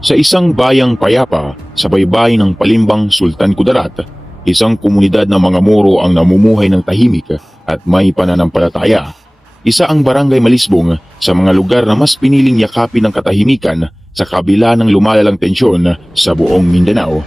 Sa isang bayang payapa sa baybay ng Palimbang Sultan Kudarat, isang komunidad ng mga Moro ang namumuhay ng tahimik at may pananampalataya. Isa ang barangay Malisbong sa mga lugar na mas piniling yakapin ng katahimikan sa kabila ng lumalalang tensyon sa buong Mindanao.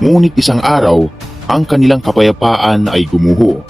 Ngunit isang araw, ang kanilang kapayapaan ay gumuho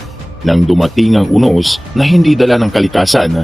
nang dumating ang unos na hindi dala ng kalikasan,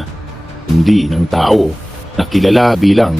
hindi ng tao, na kilala bilang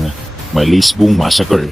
Malisbong Massacre.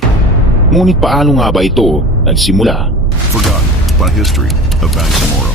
Ngunit paano nga ba ito nagsimula? Forgotten by history of Bangsamoro.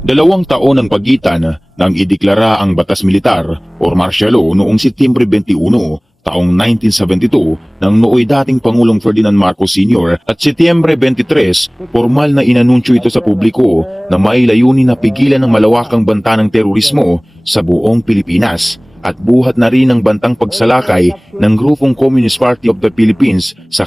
Dalawang taon ang pagitan nang ideklara ang batas militar o martial law noong Setyembre 21 taong 1972 ng nooy dating Pangulong Ferdinand Marcos Sr. at Setyembre 23, formal na inanunsyo ito sa publiko na may layunin na pigilan ng malawakang banta ng terorismo sa buong Pilipinas at buhat na rin ang bantang pagsalakay ng grupong Communist Party of the Philippines sa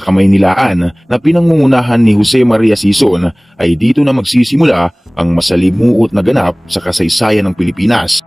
Kamaynilaan na pinangungunahan ni Jose Maria Sison ay dito na magsisimula ang masalimuot na ganap sa kasaysayan ng Pilipinas.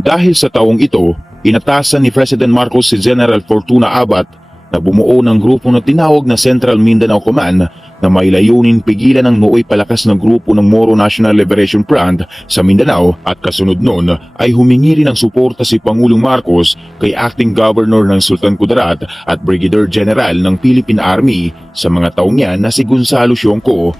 Dahil sa taong ito, inatasan ni President Marcos si General Fortuna Abat na bumuo ng grupo na tinawag na Central Mindanao Command na may layunin pigilan ang nooy palakas ng grupo ng Moro National Liberation Front sa Mindanao at kasunod nun ay humingi rin ng suporta si Pangulong Marcos kay Acting Governor ng Sultan Kudarat at Brigadier General ng Philippine Army sa mga taong yan na si Gonzalo Sionco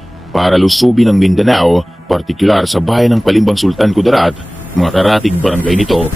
para lusubin ang Mindanao, partikular sa bayan ng Palimbang Sultan Kudarat, mga karatig barangay nito.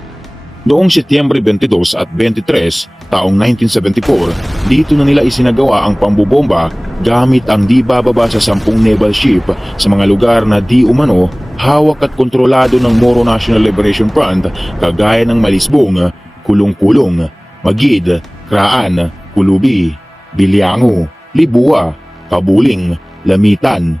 Noong Setyembre 22 at 23 taong 1974, dito na nila isinagawa ang pambubomba gamit ang di bababa sa sampung naval ship sa mga lugar na di umano hawak at kontrolado ng Moro National Liberation Front kagaya ng Malisbong, Kulong-Kulong, Magid, Kraan, Kulubi, Bilyango, Libua, Kabuling, Lamitan,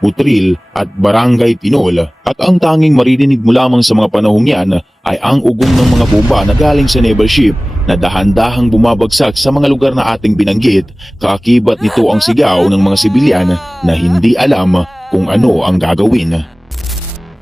Butril at Barangay Pinol at ang tanging maririnig mo lamang sa mga panahong yan ay ang ugong ng mga bomba na galing sa naval ship na dahan-dahang bumabagsak sa mga lugar na ating binanggit kaakibat nito ang sigaw ng mga sibilyan na hindi alam kung ano ang gagawin.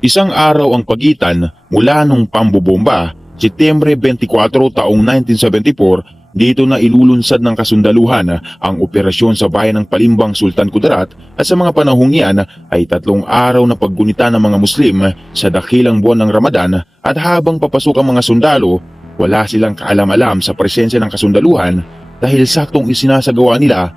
Isang araw ang pagitan mula nung pambobomba, Setyembre 24 taong 1974 dito na ilulunsad ng kasundaluhan ang operasyon sa bayan ng Palimbang Sultan Kudarat at sa mga panahong yan ay tatlong araw na paggunita ng mga Muslim sa dakilang buwan ng Ramadan at habang papasok ang mga sundalo, wala silang kaalam-alam sa presensya ng kasundaluhan dahil saktong isinasagawa nila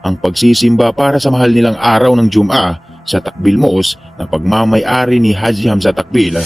ang pagsisimba para sa mahal nilang araw ng Jum'a sa Takbil Mos na pagmamay-ari ni Haji Hamza Takbil.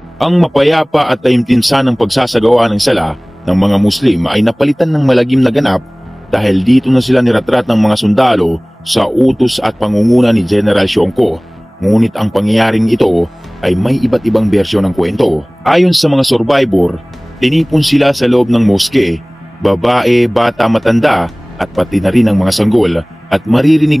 Ang mapayapa at taimtinsa ng pagsasagawa ng sala ng mga Muslim ay napalitan ng malagim na ganap dahil dito na sila niratrat ng mga sundalo sa utos at pangunguna ni General Sionco. Ngunit ang pangyayaring ito ay may iba't ibang bersyon ng kwento. Ayon sa mga survivor, tinipon sila sa loob ng moske, babae, bata, matanda at pati na rin ang mga sanggol at maririnig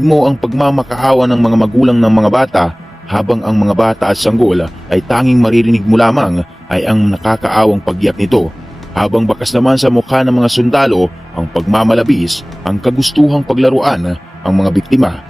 mo ang pagmamakaawa ng mga magulang ng mga bata habang ang mga bata at sanggol ay tanging maririnig mo lamang ay ang nakakaawang pagyak nito. Habang bakas naman sa mukha ng mga sundalo ang pagmamalabis, ang kagustuhang paglaruan ang mga biktima.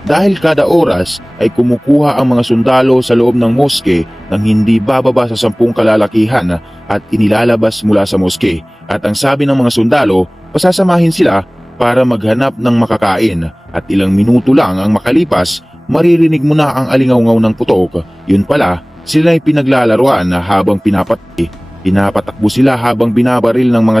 Dahil kada oras ay kumukuha ang mga sundalo sa loob ng moske nang hindi bababa sa sampung kalalakihan at inilalabas mula sa moske. At ang sabi ng mga sundalo, pasasamahin sila para maghanap ng makakain at ilang minuto lang ang makalipas maririnig mo na ang alingawngaw ng putok. Yun pala, sila ay pinaglalaruan na habang pinapatay. Pinapatakbo sila habang binabaril ng mga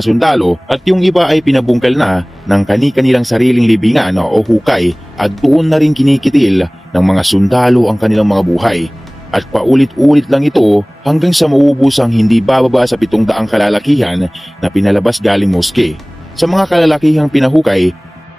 sundalo at yung iba ay pinabungkal na ng kani-kanilang sariling libingan o hukay at doon na rin kinikitil ng mga sundalo ang kanilang mga buhay. At paulit-ulit lang ito hanggang sa maubos ang hindi bababa sa pitong daang kalalakihan na pinalabas galing moske. Sa mga kalalakihang pinahukay,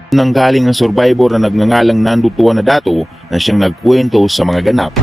nang galing ang survivor na nagngangalang nandutuan na dato na siyang nagkwento sa mga ganap.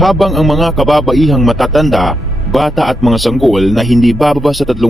Habang ang mga kababaihang matatanda, bata at mga sanggol na hindi bababa sa 3,000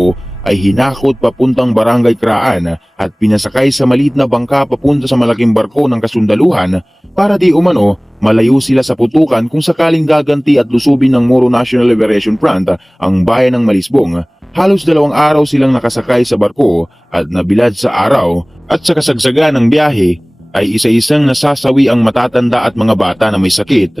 ay hinakot papuntang barangay Kraan at pinasakay sa maliit na bangka papunta sa malaking barko ng kasundaluhan para di umano malayo sila sa putukan kung sakaling gaganti at lusubin ng Moro National Liberation Front ang bayan ng Malisbong. Halos dalawang araw silang nakasakay sa barko at nabilad sa araw at sa kasagsagan ng biyahe ay isa-isang nasasawi ang matatanda at mga bata na may sakit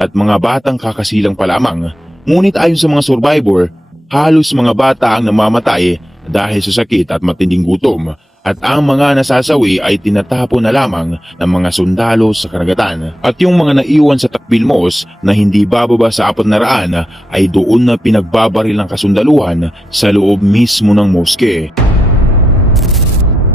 at mga batang kakasilang pa lamang. Ngunit ayon sa mga survivor, halos mga bata ang namamatay dahil sa sakit at matinding gutom at ang mga nasasawi ay tinatapon na lamang ng mga sundalo sa karagatan. At yung mga naiwan sa Takbilmos na hindi bababa sa apat na raan ay doon na pinagbabaril ng kasundaluhan sa loob mismo ng moske.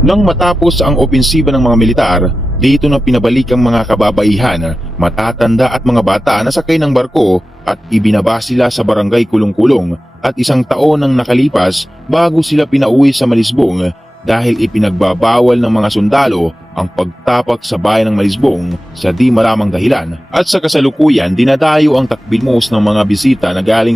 Nang matapos ang opensiba ng mga militar, dito na pinabalik ang mga kababaihan, matatanda at mga bata na sakay ng barko at ibinaba sila sa barangay Kulong-Kulong at isang taon nang nakalipas bago sila pinauwi sa Malisbong dahil ipinagbabawal ng mga sundalo ang pagtapak sa bayan ng Malisbong sa di maramang dahilan. At sa kasalukuyan, dinadayo ang takbilmos ng mga bisita na galing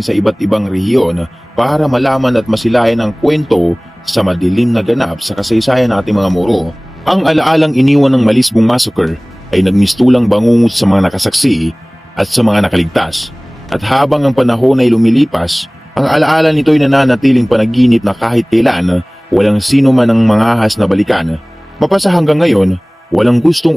sa iba't ibang rehiyon para malaman at masilayan ang kwento sa madilim na ganap sa kasaysayan ng ating mga Moro. Ang alaalang iniwan ng Malisbong Massacre ay nagmistulang bangungot sa mga nakasaksi at sa mga nakaligtas. At habang ang panahon ay lumilipas, ang alaala nito'y nananatiling panaginip na kahit kailan walang sino man ang mangahas na balikan. Mapasa hanggang ngayon, walang gustong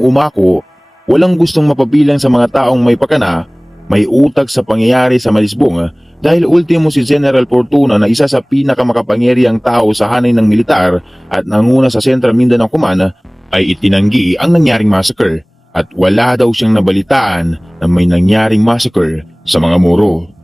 umako, walang gustong mapabilang sa mga taong may pakana, may utag sa pangyayari sa Malisbong dahil ultimo si General Fortuna na isa sa pinakamakapangyariang tao sa hanay ng militar at nanguna sa Central Mindanao Command ay itinanggi ang nangyaring massacre at wala daw siyang nabalitaan na may nangyaring massacre sa mga Moro.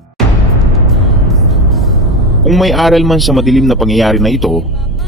Kung may aral man sa madilim na pangyayari na ito,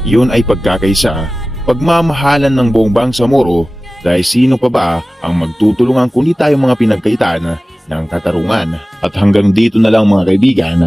yun ay pagkakaisa, pagmamahalan ng buong bangsa Moro dahil sino pa ba ang magtutulungan kundi tayo mga pinagkaitan ng katarungan. At hanggang dito na lang mga kaibigan,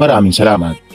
maraming salamat.